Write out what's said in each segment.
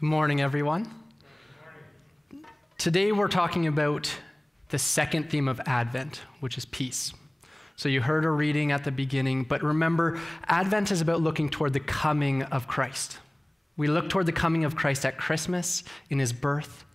Good morning, everyone. Today we're talking about the second theme of Advent, which is peace. So you heard a reading at the beginning, but remember, Advent is about looking toward the coming of Christ. We look toward the coming of Christ at Christmas, in his birth,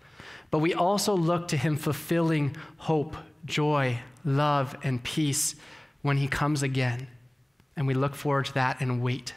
but we also look to him fulfilling hope, joy, love, and peace when he comes again. And we look forward to that and wait.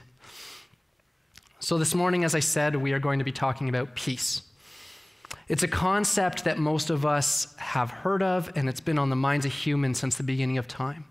So, this morning, as I said, we are going to be talking about peace. It's a concept that most of us have heard of, and it's been on the minds of humans since the beginning of time.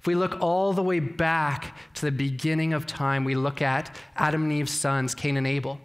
If we look all the way back to the beginning of time, we look at Adam and Eve's sons, Cain and Abel.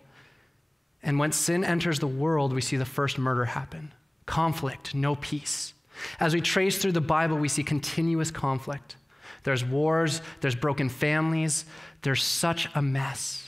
And when sin enters the world, we see the first murder happen conflict, no peace. As we trace through the Bible, we see continuous conflict. There's wars, there's broken families, there's such a mess.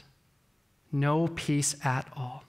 No peace at all.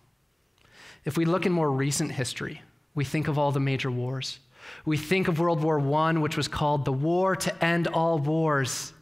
If we look in more recent history, we think of all the major wars. We think of World War I, which was called the war to end all wars,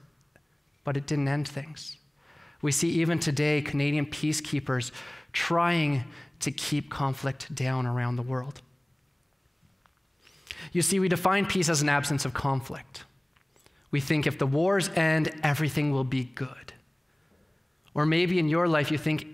but it didn't end things. We see even today Canadian peacekeepers trying to keep conflict down around the world. You see, we define peace as an absence of conflict. We think if the wars end, everything will be good. Or maybe in your life, you think,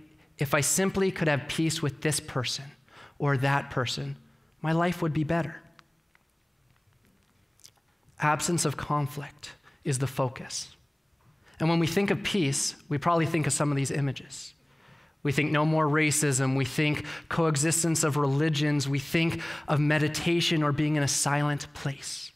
if I simply could have peace with this person or that person, my life would be better. Absence of conflict is the focus. And when we think of peace, we probably think of some of these images. We think no more racism. We think coexistence of religions. We think of meditation or being in a silent place.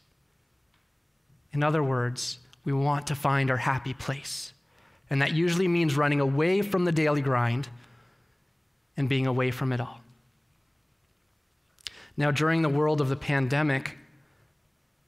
In other words, we want to find our happy place. And that usually means running away from the daily grind and being away from it all. Now, during the world of the pandemic,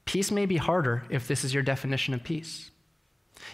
peace may be harder if this is your definition of peace.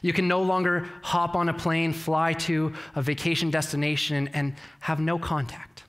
You can no longer hop on a plane, fly to a vacation destination, and have no contact.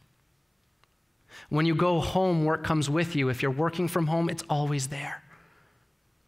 When you go home, work comes with you. If you're working from home, it's always there.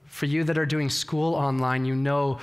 For you that are doing school online, you know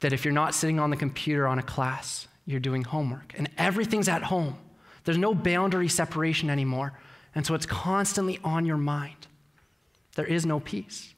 that if you're not sitting on the computer on a class, you're doing homework. And everything's at home. There's no boundary separation anymore. And so it's constantly on your mind. There is no peace.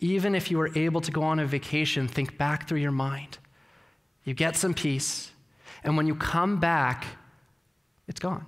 Even if you are able to go on a vacation, think back through your mind. You get some peace, and when you come back, it's gone.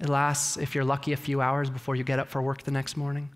It lasts, if you're lucky, a few hours before you get up for work the next morning.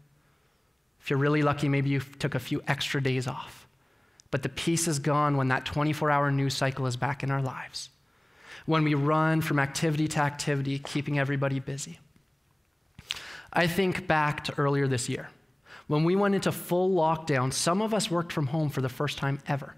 If you're really lucky, maybe you took a few extra days off. But the peace is gone when that 24 hour news cycle is back in our lives. When we run from activity to activity, keeping everybody busy. I think back to earlier this year. When we went into full lockdown, some of us worked from home for the first time ever.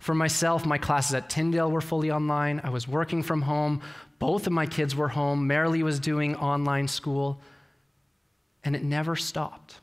For myself, my classes at Tyndale were fully online. I was working from home. Both of my kids were home. Marilee was doing online school. And it never stopped.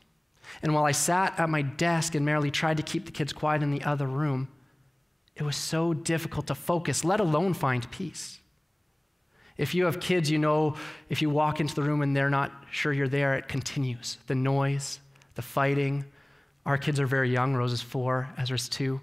And while I sat at my desk and merely tried to keep the kids quiet in the other room, it was so difficult to focus, let alone find peace. If you have kids, you know if you walk into the room and they're not sure you're there, it continues. The noise, the fighting. Our kids are very young. Rose is four, Ezra's two.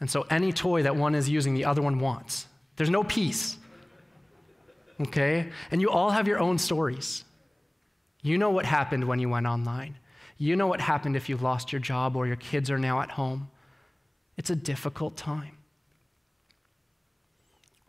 And so any toy that one is using, the other one wants. There's no peace. Okay? And you all have your own stories. You know what happened when you went online. You know what happened if you've lost your job or your kids are now at home. It's a difficult time.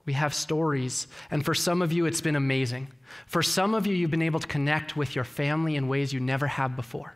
We have stories, and for some of you, it's been amazing. For some of you, you've been able to connect with your family in ways you never have before.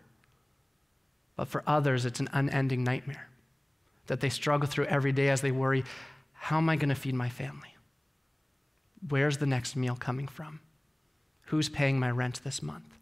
But for others, it's an unending nightmare that they struggle through every day as they worry how am I going to feed my family? Where's the next meal coming from? Who's paying my rent this month?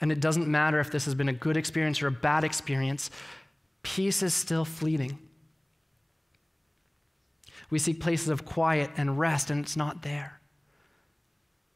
And it doesn't matter if this has been a good experience or a bad experience, peace is still fleeting. We seek places of quiet and rest, and it's not there.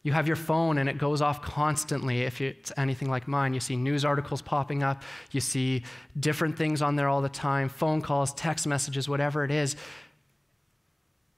You have your phone and it goes off constantly. If it's anything like mine, you see news articles popping up, you see different things on there all the time phone calls, text messages, whatever it is.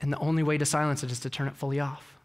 And the only way to silence it is to turn it fully off.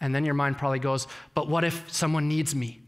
And then your mind probably goes, But what if someone needs me?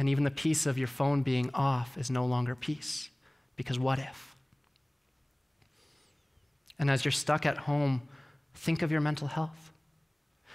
And even the peace of your phone being off is no longer peace. Because what if? And as you're stuck at home, think of your mental health.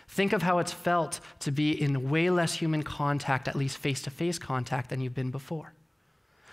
Think of how it's felt to be in way less human contact, at least face to face contact, than you've been before.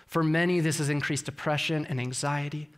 For many, this has increased depression and anxiety,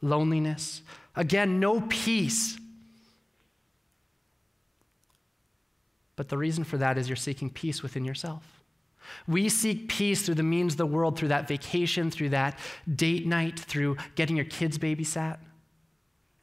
loneliness. Again, no peace. But the reason for that is you're seeking peace within yourself. We seek peace through the means of the world, through that vacation, through that date night, through getting your kids babysat.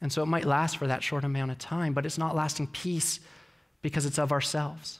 And so it might last for that short amount of time, but it's not lasting peace because it's of ourselves.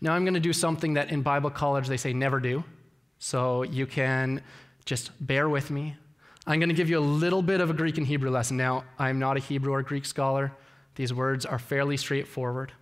Now, I'm going to do something that in Bible college they say never do. So you can just bear with me. I'm going to give you a little bit of a Greek and Hebrew lesson. Now, I'm not a Hebrew or Greek scholar. These words are fairly straightforward.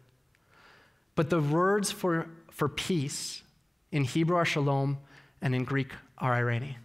But the words for, for peace in Hebrew are shalom and in Greek are eirene.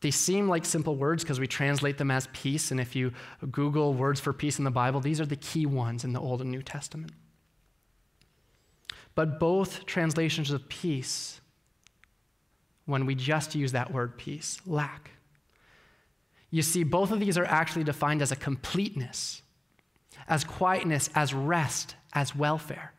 They seem like simple words because we translate them as peace. And if you Google words for peace in the Bible, these are the key ones in the Old and New Testament. But both translations of peace, when we just use that word peace, lack. You see, both of these are actually defined as a completeness, as quietness, as rest, as welfare.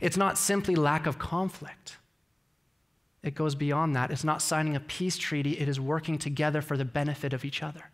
It's not simply lack of conflict. It goes beyond that. It's not signing a peace treaty, it is working together for the benefit of each other.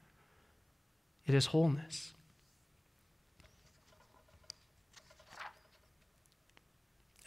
It is wholeness.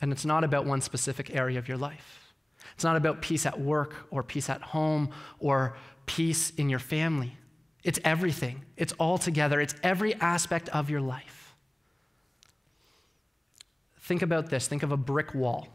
And it's not about one specific area of your life. It's not about peace at work or peace at home or peace in your family. It's everything, it's all together, it's every aspect of your life. Think about this think of a brick wall.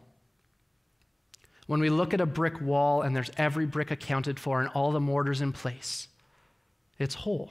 When we look at a brick wall and there's every brick accounted for and all the mortars in place, it's whole,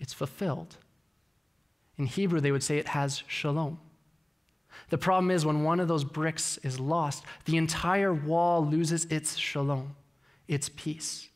it's fulfilled. In Hebrew, they would say it has shalom. The problem is when one of those bricks is lost, the entire wall loses its shalom, its peace.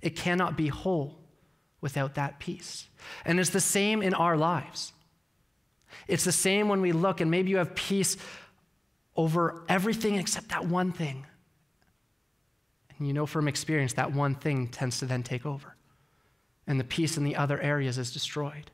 It cannot be whole without that peace. And it's the same in our lives. It's the same when we look, and maybe you have peace over everything except that one thing. And you know from experience, that one thing tends to then take over. And the peace in the other areas is destroyed.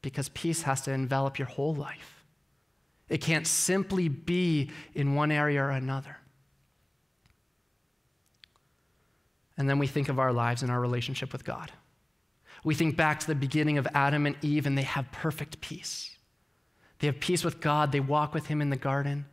Because peace has to envelop your whole life. It can't simply be in one area or another. And then we think of our lives and our relationship with God. We think back to the beginning of Adam and Eve, and they have perfect peace. They have peace with God, they walk with Him in the garden.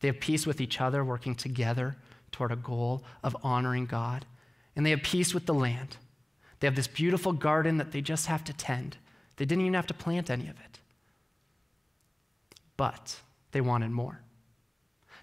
They have peace with each other, working together toward a goal of honoring God. And they have peace with the land. They have this beautiful garden that they just have to tend. They didn't even have to plant any of it but they wanted more.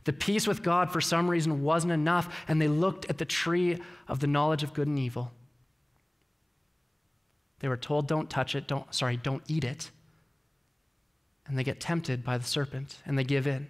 The peace with God, for some reason, wasn't enough, and they looked at the tree of the knowledge of good and evil. They were told, don't touch it, don't, sorry, don't eat it. And they get tempted by the serpent and they give in.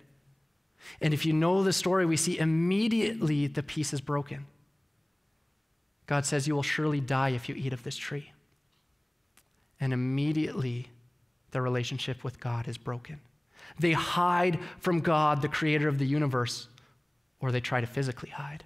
And if you know the story, we see immediately the peace is broken. God says, You will surely die if you eat of this tree. And immediately the relationship with God is broken. They hide from God, the creator of the universe, or they try to physically hide.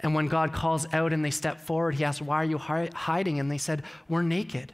And when God calls out and they step forward, he asks, Why are you hiding? And they said, We're naked.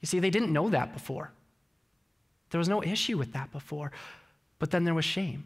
You see, they didn't know that before. There was no issue with that before. But then there was shame.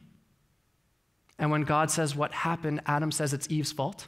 And when God says what happened, Adam says it's Eve's fault.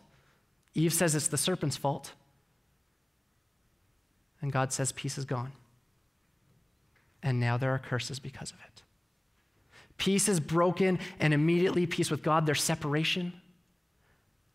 Eve says it's the serpent's fault. And God says peace is gone. And now there are curses because of it. Peace is broken, and immediately peace with God, there's separation.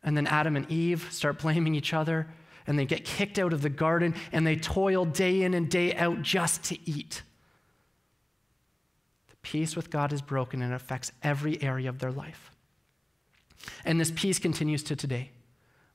And then Adam and Eve start blaming each other, and they get kicked out of the garden, and they toil day in and day out just to eat. The peace with God is broken, and it affects every area of their life. And this peace continues to today.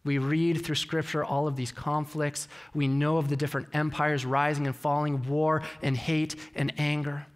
We read through Scripture all of these conflicts. We know of the different empires rising and falling, war and hate and anger.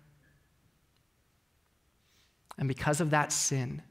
And because of that sin,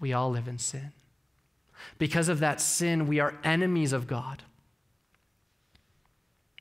we all live in sin. Because of that sin, we are enemies of God.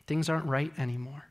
Things aren't right anymore.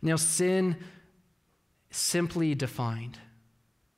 Now, sin, simply defined,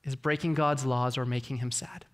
is breaking God's laws or making him sad.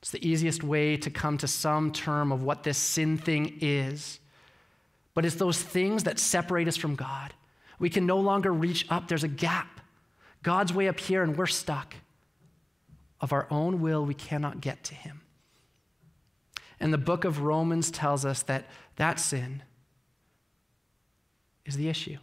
It's the easiest way to come to some term of what this sin thing is. But it's those things that separate us from God. We can no longer reach up, there's a gap. God's way up here, and we're stuck. Of our own will, we cannot get to Him. And the book of Romans tells us that that sin is the issue.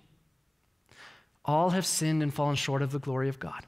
All have sinned and fallen short of the glory of God.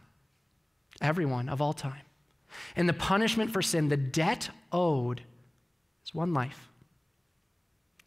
Everyone of all time. And the punishment for sin, the debt owed, is one life.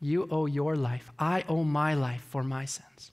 You owe your life. I owe my life for my sins.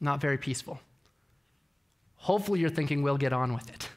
Not very peaceful. Hopefully, you're thinking we'll get on with it.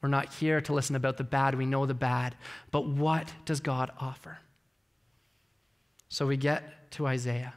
We're not here to listen about the bad. We know the bad. But what does God offer? So we get to Isaiah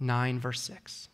9, verse 6.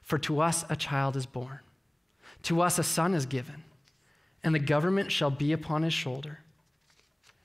For to us a child is born, to us a son is given, and the government shall be upon his shoulder,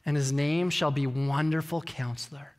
and his name shall be Wonderful Counselor,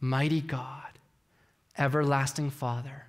Mighty God, Everlasting Father,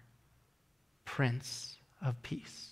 Prince of Peace.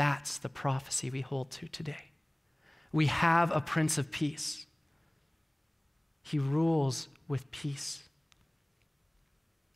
That's the prophecy we hold to today. We have a Prince of Peace. He rules with peace.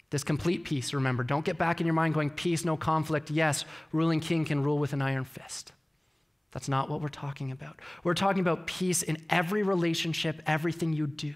This complete peace, remember, don't get back in your mind going, peace, no conflict. Yes, ruling king can rule with an iron fist. That's not what we're talking about. We're talking about peace in every relationship, everything you do.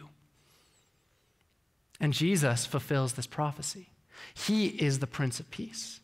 And Jesus fulfills this prophecy. He is the Prince of Peace.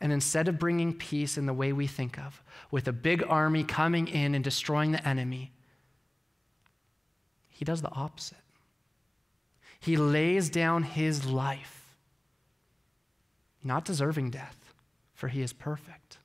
And instead of bringing peace in the way we think of, with a big army coming in and destroying the enemy, he does the opposite. He lays down his life, not deserving death, for he is perfect.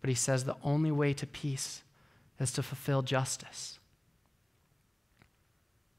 But he says the only way to peace is to fulfill justice.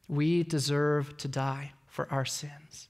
We deserve to die for our sins.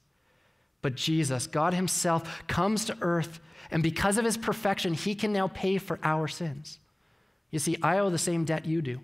But Jesus, God Himself, comes to earth and because of his perfection, he can now pay for our sins. You see, I owe the same debt you do.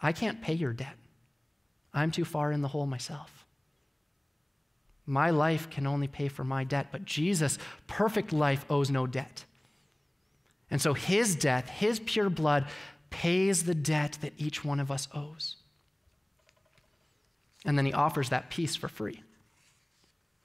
I can't pay your debt. I'm too far in the hole myself. My life can only pay for my debt, but Jesus' perfect life owes no debt. And so his death, his pure blood, pays the debt that each one of us owes. And then he offers that peace for free.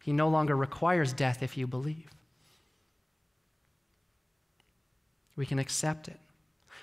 He no longer requires death if you believe. We can accept it.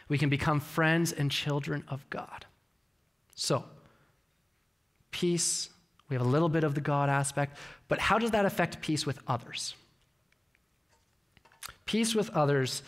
We can become friends and children of God. So, peace, we have a little bit of the God aspect, but how does that affect peace with others? Peace with others,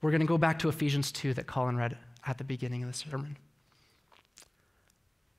we're going to go back to Ephesians 2 that Colin read at the beginning of the sermon.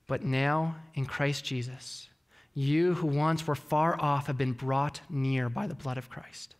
But now, in Christ Jesus, you who once were far off have been brought near by the blood of Christ.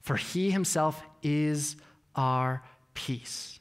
For he himself is our peace,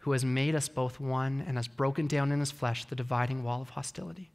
who has made us both one and has broken down in his flesh the dividing wall of hostility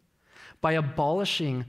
by abolishing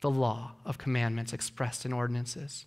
the law of commandments expressed in ordinances,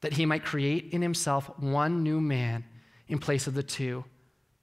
that he might create in himself one new man in place of the two,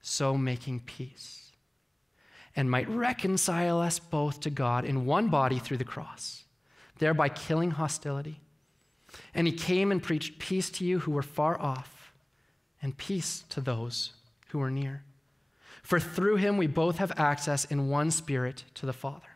so making peace, and might reconcile us both to God in one body through the cross, thereby killing hostility. And he came and preached peace to you who were far off and peace to those who are near. For through him we both have access in one spirit to the Father.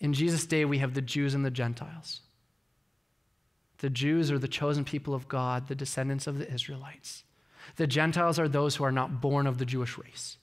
In Jesus' day, we have the Jews and the Gentiles. The Jews are the chosen people of God, the descendants of the Israelites. The Gentiles are those who are not born of the Jewish race,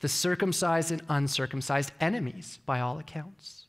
the circumcised and uncircumcised enemies, by all accounts.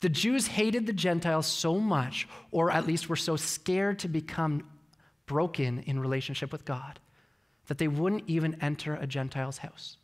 The Jews hated the Gentiles so much, or at least were so scared to become broken in relationship with God that they wouldn't even enter a Gentile's house.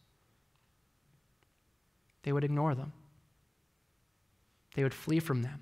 They would ignore them, they would flee from them.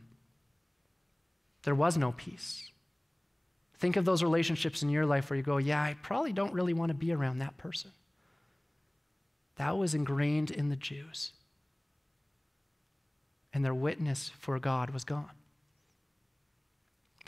There was no peace. Think of those relationships in your life where you go, Yeah, I probably don't really want to be around that person. That was ingrained in the Jews. And their witness for God was gone.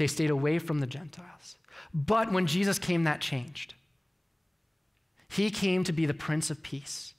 They stayed away from the Gentiles. But when Jesus came, that changed. He came to be the Prince of Peace,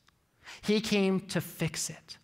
He came to fix it.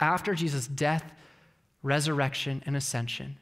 After Jesus' death, resurrection, and ascension,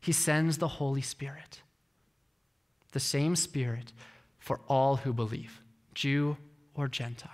He sends the Holy Spirit. the same Spirit for all who believe, Jew or Gentile.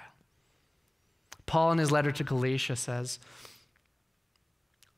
Paul, in his letter to Galatia, says,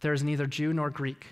There is neither Jew nor Greek.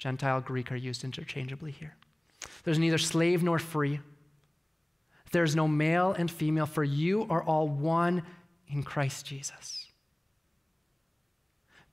Gentile, Greek are used interchangeably here. There's neither slave nor free. There's no male and female, for you are all one in Christ Jesus.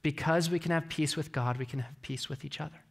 Because we can have peace with God, we can have peace with each other.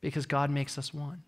Because God makes us one.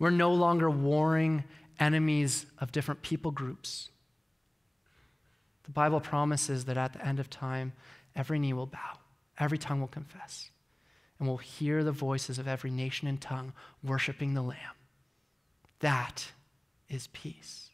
We're no longer warring enemies of different people groups. The Bible promises that at the end of time, every knee will bow, every tongue will confess, and we'll hear the voices of every nation and tongue worshiping the Lamb. That is peace.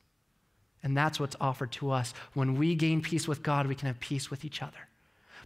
And that's what's offered to us. When we gain peace with God, we can have peace with each other.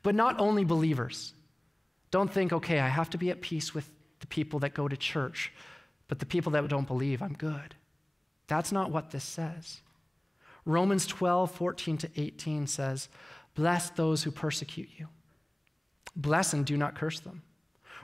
But not only believers. Don't think, okay, I have to be at peace with the people that go to church, but the people that don't believe, I'm good. That's not what this says. Romans 12, 14 to 18 says, Bless those who persecute you. Bless and do not curse them.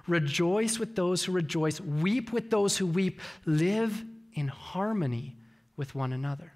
Rejoice with those who rejoice. Weep with those who weep. Live in harmony with one another.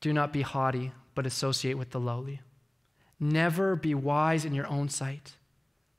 Do not be haughty, but associate with the lowly. Never be wise in your own sight.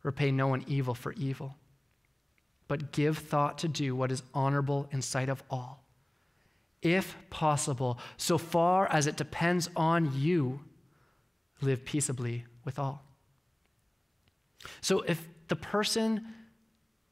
Repay no one evil for evil, but give thought to do what is honorable in sight of all if possible, so far as it depends on you, live peaceably with all. So if the person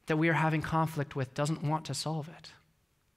that we are having conflict with doesn't want to solve it,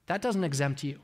that doesn't exempt you.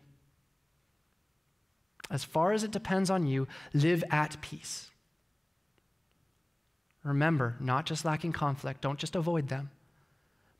As far as it depends on you, live at peace. Remember, not just lacking conflict, don't just avoid them,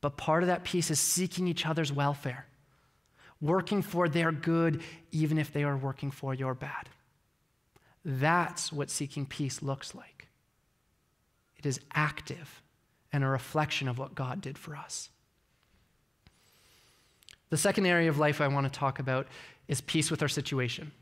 but part of that peace is seeking each other's welfare working for their good, even if they are working for your bad. That's what seeking peace looks like. Is active and a reflection of what God did for us. The second area of life I want to talk about is peace with our situation.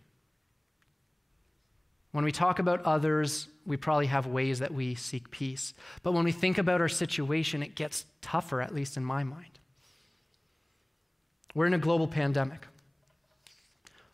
When we talk about others, we probably have ways that we seek peace. But when we think about our situation, it gets tougher, at least in my mind. We're in a global pandemic.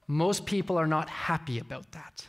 Most people are not happy about that.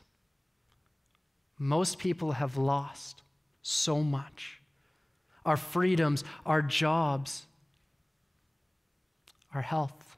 Most people have lost so much our freedoms, our jobs, our health,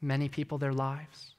many people, their lives.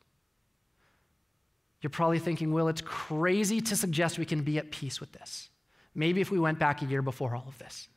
You're probably thinking, Will, it's crazy to suggest we can be at peace with this. Maybe if we went back a year before all of this.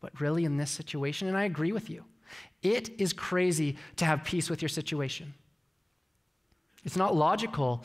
But really, in this situation, and I agree with you, it is crazy to have peace with your situation. It's not logical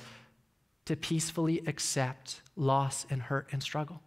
to peacefully accept loss and hurt and struggle.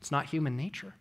It's not human nature.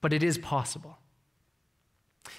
But it is possible.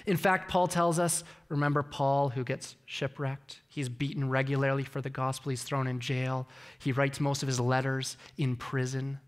In fact, Paul tells us remember Paul, who gets shipwrecked? He's beaten regularly for the gospel, he's thrown in jail, he writes most of his letters in prison.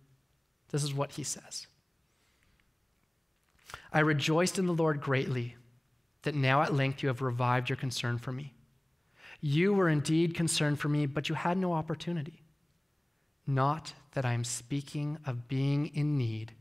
This is what he says I rejoiced in the Lord greatly that now at length you have revived your concern for me. You were indeed concerned for me, but you had no opportunity. Not that I am speaking of being in need,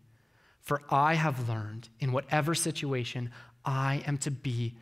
for I have learned in whatever situation I am to be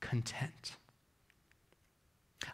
content.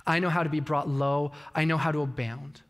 I know how to be brought low, I know how to abound.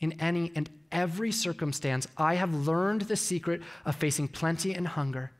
In any and every circumstance, I have learned the secret of facing plenty and hunger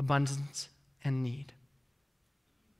abundance, and need.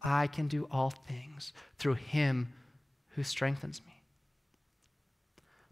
I can do all things through him who strengthens me.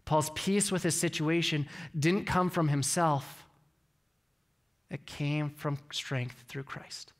Paul's peace with his situation didn't come from himself, it came from strength through Christ.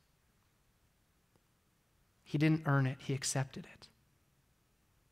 He didn't earn it, he accepted it.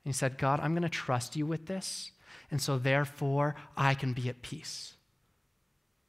And he said, God, I'm going to trust you with this, and so therefore I can be at peace,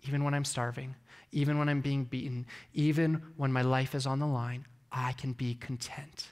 even when I'm starving, even when I'm being beaten, even when my life is on the line, I can be content,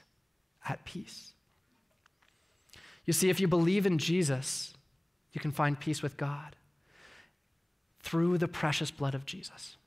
at peace. You see, if you believe in Jesus, you can find peace with God through the precious blood of Jesus.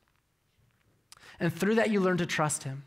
And through that, you learn to trust Him.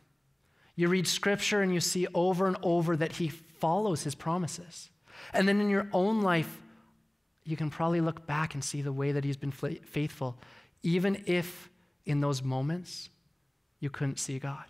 You read scripture and you see over and over that He follows His promises. And then in your own life, you can probably look back and see the way that He's been faithful, even if in those moments, you couldn't see God.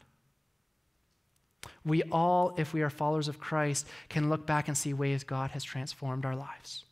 We all, if we are followers of Christ, can look back and see ways God has transformed our lives,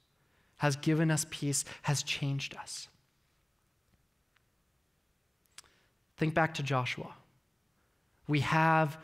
has given us peace, has changed us. Think back to Joshua. We have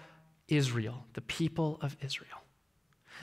Israel, the people of Israel.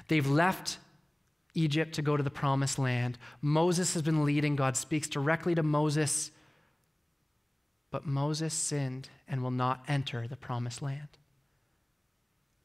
They've left Egypt to go to the promised land. Moses has been leading. God speaks directly to Moses. But Moses sinned and will not enter the promised land.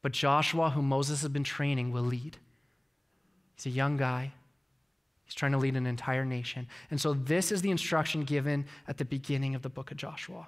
But Joshua, whom Moses has been training, will lead. He's a young guy. He's trying to lead an entire nation. And so, this is the instruction given at the beginning of the book of Joshua.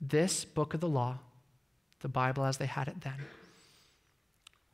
This book of the law, the Bible as they had it then,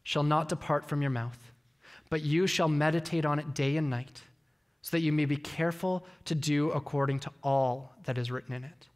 shall not depart from your mouth, but you shall meditate on it day and night, so that you may be careful to do according to all that is written in it.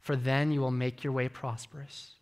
For then you will make your way prosperous,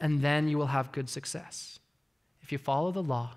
and then you will have good success. If you follow the law,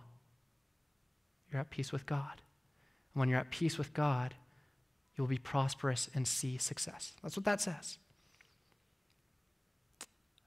you're at peace with God. And when you're at peace with God, you'll be prosperous and see success. That's what that says.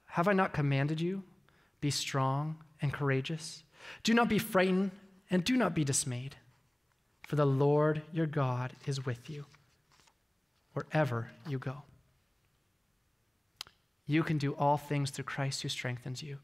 Have I not commanded you? Be strong and courageous. Do not be frightened and do not be dismayed, for the Lord your God is with you wherever you go. You can do all things through Christ who strengthens you,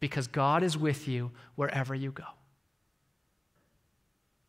because God is with you wherever you go.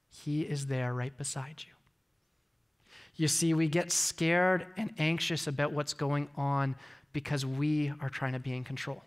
He is there right beside you. You see, we get scared and anxious about what's going on because we are trying to be in control.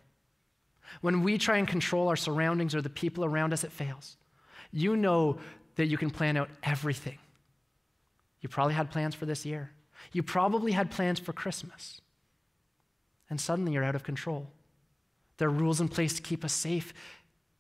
When we try and control our surroundings or the people around us, it fails. You know that you can plan out everything. You probably had plans for this year. You probably had plans for Christmas. And suddenly you're out of control. There are rules in place to keep us safe,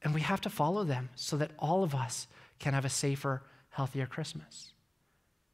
and we have to follow them so that all of us can have a safer, healthier Christmas.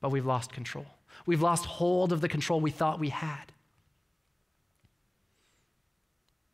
But we've lost control. We've lost hold of the control we thought we had.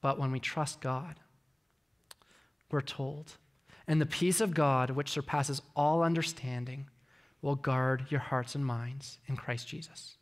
But when we trust God, we're told, and the peace of God, which surpasses all understanding, will guard your hearts and minds in Christ Jesus.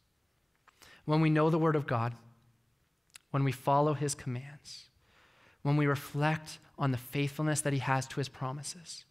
When we know the Word of God, when we follow His commands, when we reflect on the faithfulness that He has to His promises,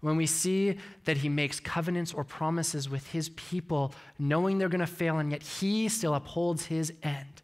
when we see that He makes covenants or promises with His people, knowing they're going to fail, and yet He still upholds His end,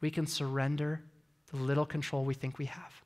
we can surrender the little control we think we have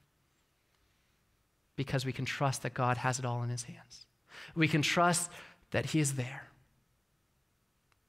because we can trust that God has it all in his hands. We can trust that he is there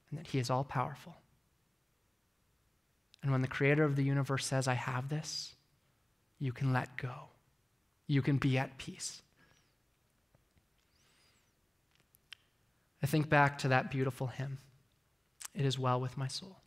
and that he is all powerful. And when the creator of the universe says, I have this, you can let go. You can be at peace. I think back to that beautiful hymn, It is Well with My Soul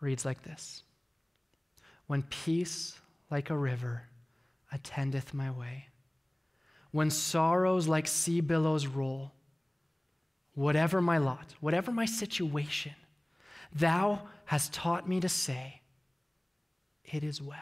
reads like this When peace like a river attendeth my way, when sorrows like sea billows roll, whatever my lot, whatever my situation, thou hast taught me to say, It is well.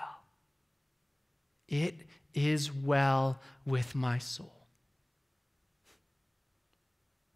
It is well with my soul.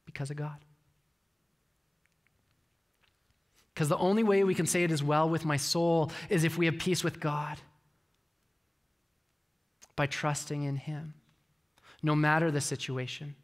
Because of God. Because the only way we can say it is well with my soul is if we have peace with God by trusting in Him, no matter the situation.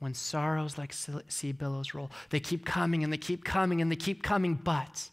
When sorrows like sea billows roll, they keep coming and they keep coming and they keep coming, but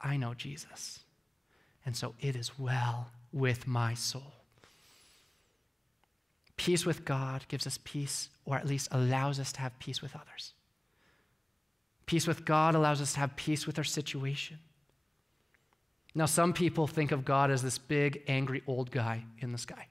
I know Jesus. And so it is well with my soul. Peace with God gives us peace, or at least allows us to have peace with others. Peace with God allows us to have peace with our situation. Now, some people think of God as this big, angry old guy in the sky.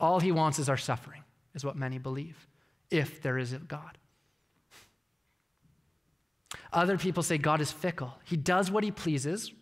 All he wants is our suffering, is what many believe, if there is a God. Other people say God is fickle. He does what he pleases,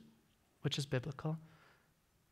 which is biblical.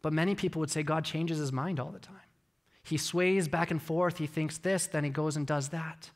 But many people would say God changes his mind all the time. He sways back and forth. He thinks this, then he goes and does that.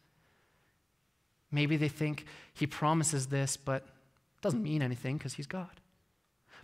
Maybe they think he promises this, but doesn't mean anything because he's God.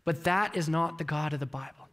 But that is not the God of the Bible.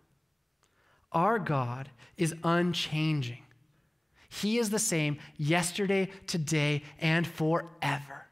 Our God is unchanging. He is the same yesterday, today, and forever.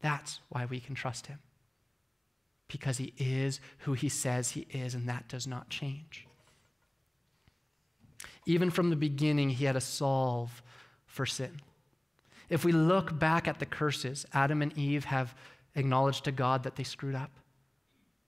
That's why we can trust him. Because he is who he says he is, and that does not change. Even from the beginning, he had a solve for sin. If we look back at the curses, Adam and Eve have acknowledged to God that they screwed up.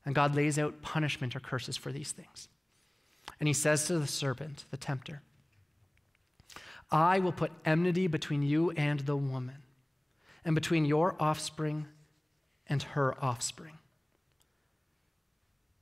And God lays out punishment or curses for these things. And he says to the serpent, the tempter, I will put enmity between you and the woman, and between your offspring and her offspring.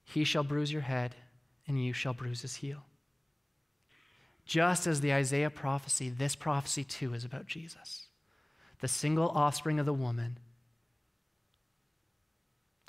He shall bruise your head, and you shall bruise his heel. Just as the Isaiah prophecy, this prophecy too is about Jesus, the single offspring of the woman.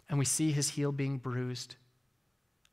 And we see his heel being bruised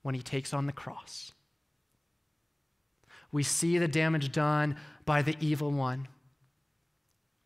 when he takes on the cross. We see the damage done by the evil one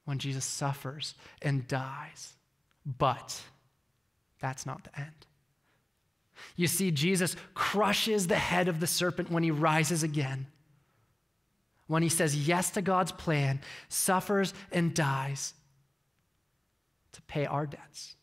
when Jesus suffers and dies. But that's not the end. You see, Jesus crushes the head of the serpent when he rises again. When he says yes to God's plan, suffers and dies to pay our debts,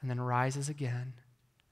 and then rises again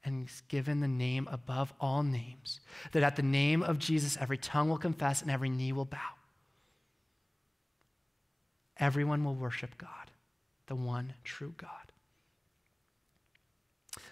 and is given the name above all names, that at the name of Jesus, every tongue will confess and every knee will bow. Everyone will worship God, the one true God.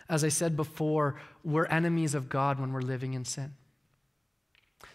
As I said before, we're enemies of God when we're living in sin.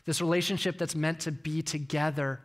This relationship that's meant to be together,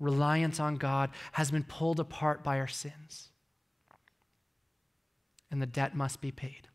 reliance on God, has been pulled apart by our sins. And the debt must be paid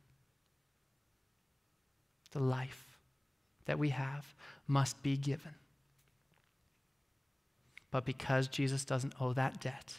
the life that we have must be given. But because Jesus doesn't owe that debt,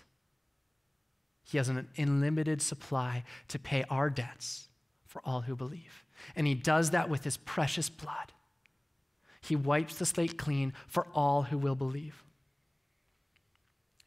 he has an unlimited supply to pay our debts for all who believe. And he does that with his precious blood. He wipes the slate clean for all who will believe.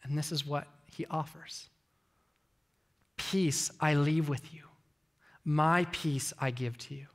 And this is what he offers Peace I leave with you, my peace I give to you.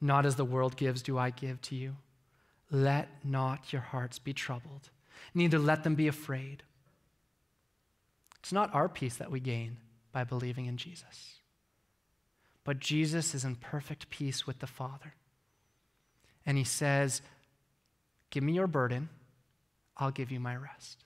Not as the world gives, do I give to you. Let not your hearts be troubled, neither let them be afraid. It's not our peace that we gain by believing in Jesus, but Jesus is in perfect peace with the Father. And he says, Give me your burden, I'll give you my rest.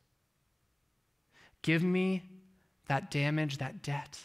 Give me that damage, that debt,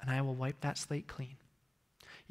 and I will wipe that slate clean.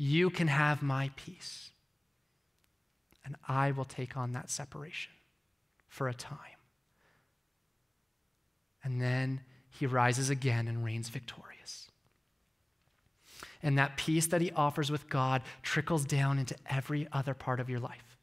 You can have my peace. And I will take on that separation for a time. And then he rises again and reigns victorious. And that peace that he offers with God trickles down into every other part of your life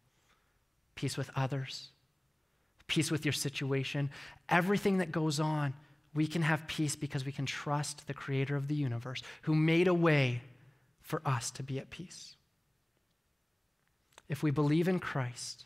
peace with others, peace with your situation, everything that goes on. We can have peace because we can trust the creator of the universe who made a way for us to be at peace. If we believe in Christ,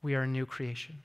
we are a new creation.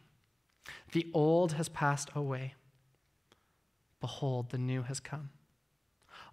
The old has passed away. Behold, the new has come.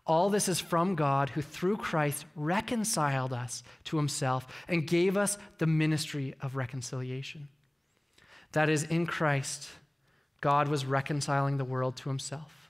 All this is from God, who through Christ reconciled us to himself and gave us the ministry of reconciliation. That is, in Christ, God was reconciling the world to himself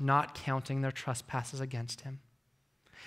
not counting their trespasses against him,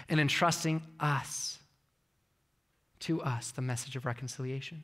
and entrusting us, to us, the message of reconciliation.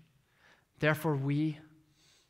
Therefore, we,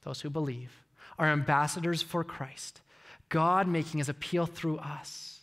those who believe, are ambassadors for Christ, God making his appeal through us.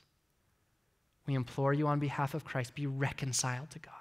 We implore you on behalf of Christ, be reconciled to God.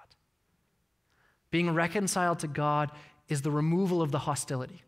Being reconciled to God is the removal of the hostility.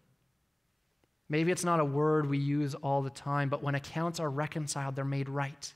Maybe it's not a word we use all the time, but when accounts are reconciled, they're made right.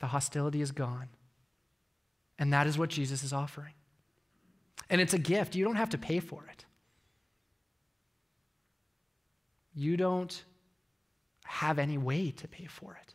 The hostility is gone. And that is what Jesus is offering. And it's a gift. You don't have to pay for it. You don't have any way to pay for it.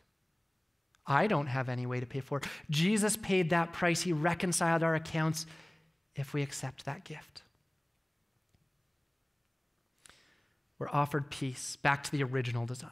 I don't have any way to pay for it. Jesus paid that price. He reconciled our accounts if we accept that gift. We're offered peace back to the original design,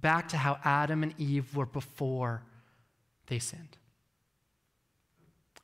back to how Adam and Eve were before they sinned.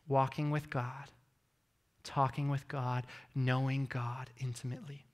Walking with God, talking with God, knowing God intimately.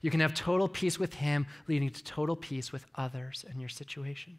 You can have total peace with Him, leading to total peace with others and your situation.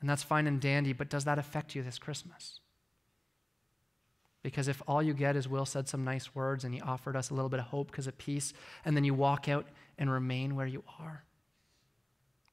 And that's fine and dandy, but does that affect you this Christmas? Because if all you get is Will said some nice words and he offered us a little bit of hope because of peace, and then you walk out and remain where you are,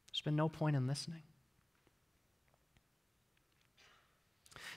there's been no point in listening.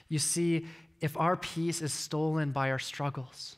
You see, if our peace is stolen by our struggles,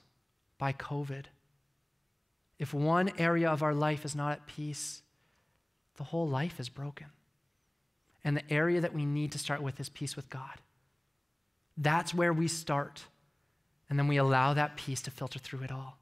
by COVID, if one area of our life is not at peace, the whole life is broken. And the area that we need to start with is peace with God. That's where we start. And then we allow that peace to filter through it all.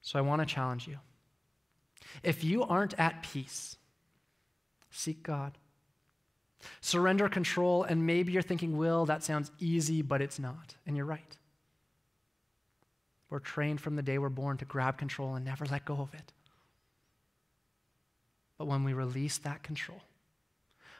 So I want to challenge you. If you aren't at peace, seek God. Surrender control, and maybe you're thinking, Will, that sounds easy, but it's not. And you're right. We're trained from the day we're born to grab control and never let go of it. But when we release that control,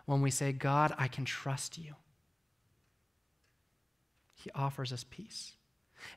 when we say, God, I can trust you, He offers us peace.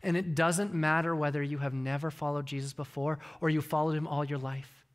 And it doesn't matter whether you have never followed Jesus before or you followed Him all your life.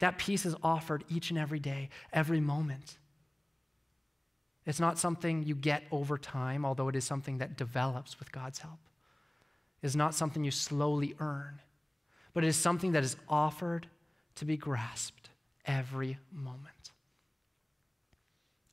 That peace is offered each and every day, every moment. It's not something you get over time, although it is something that develops with God's help It is not something you slowly earn, but it is something that is offered to be grasped every moment.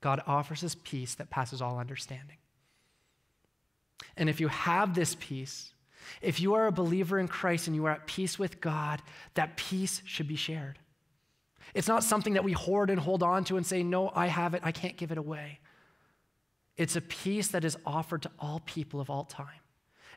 God offers us peace that passes all understanding. And if you have this peace, if you are a believer in Christ and you are at peace with God, that peace should be shared. It's not something that we hoard and hold on to and say, No, I have it, I can't give it away. It's a peace that is offered to all people of all time.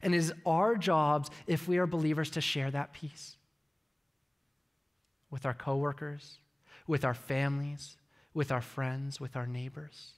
And it is our jobs, if we are believers, to share that peace with our coworkers, with our families, with our friends, with our neighbors.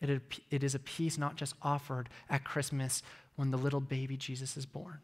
It is a peace not just offered at Christmas when the little baby Jesus is born.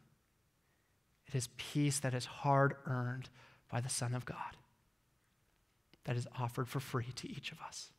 It is peace that is hard earned by the Son of God, that is offered for free to each of us.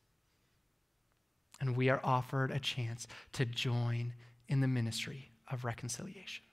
And we are offered a chance to join in the ministry of reconciliation.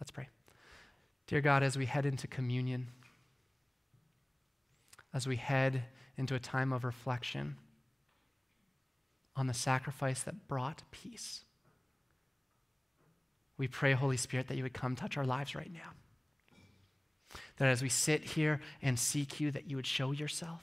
Let's pray. Dear God, as we head into communion, as we head into a time of reflection on the sacrifice that brought peace, we pray, Holy Spirit, that you would come touch our lives right now. That as we sit here and seek you, that you would show yourself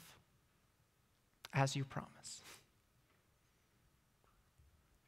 as you promise.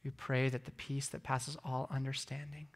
We pray that the peace that passes all understanding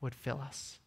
would fill us.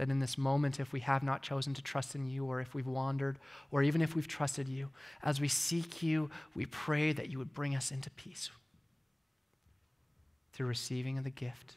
That in this moment, if we have not chosen to trust in you, or if we've wandered, or even if we've trusted you, as we seek you, we pray that you would bring us into peace through receiving of the gift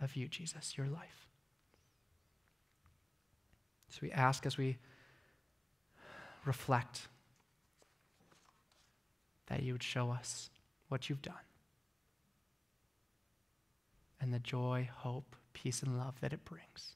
of you, Jesus, your life. So we ask as we reflect that you would show us what you've done and the joy, hope, peace, and love that it brings.